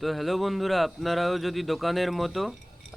তো হ্যালো বন্ধুরা, আপনারাও যদি দোকানের মতো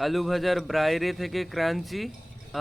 আলু ভাজার বাইরে থেকে ক্রাঞ্চি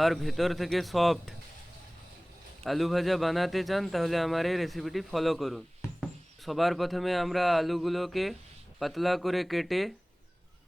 আর ভেতর থেকে সফট আলু ভাজা বানাতে চান, তাহলে আমার এই রেসিপিটি ফলো করুন। সবার প্রথমে আমরা আলুগুলোকে পাতলা করে কেটে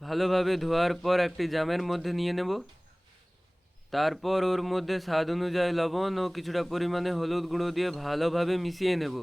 ভালোভাবে ধোয়ার পর একটি জামের মধ্যে নিয়ে নেব। তারপর ওর মধ্যে স্বাদ অনুযায়ী লবণ ও কিছুটা পরিমাণে হলুদ গুঁড়ো দিয়ে ভালোভাবে মিশিয়ে নেব।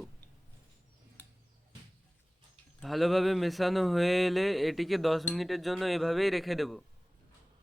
ভালোভাবে মেশানো হয়ে এলে এটিকে দশ মিনিটের জন্য এভাবেই রেখে দেব।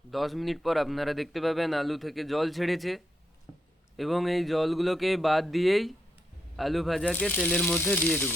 দশ মিনিট পর আপনারা দেখতে পাবেন আলু থেকে জল ছেড়েছে এবং এই জলগুলোকে বাদ দিয়েই আলু ভাজাকে তেলের মধ্যে দিয়ে দেব।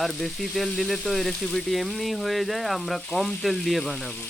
আর বেশি তেল দিলে তো এই রেসিপিটি এমনিই হয়ে যায়, আমরা কম তেল দিয়ে বানাবো।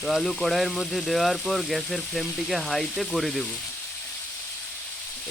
তো আলু কড়াইয়ের মধ্যে দেওয়ার পর গ্যাসের ফ্লেমটিকে হাইতে করে দেব।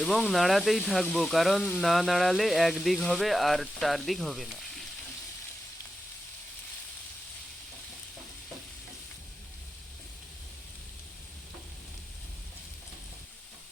এবং নাড়াতেই থাকব, কারণ না নাড়ালে একদিক হবে আর চারদিক হবে না।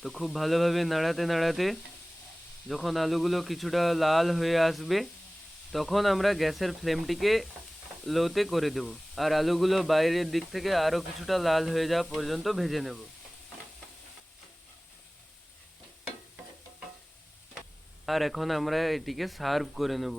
তো খুব ভালোভাবে নাড়াতে নাড়াতে যখন আলুগুলো কিছুটা লাল হয়ে আসবে, তখন আমরা গ্যাসের ফ্লেমটিকে লোতে করে দেব আর আলুগুলো বাইরের দিক থেকে আরও কিছুটা লাল হয়ে যাওয়া পর্যন্ত ভেজে নেব। আর এখন আমরা এটিকে সার্ভ করে নেব।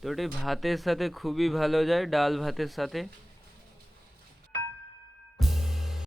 তো এটি ভাতের সাথে খুবই ভালো যায়, ডাল ভাতের সাথে।